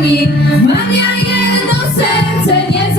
ziemi, Maria jedno serce nie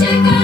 Take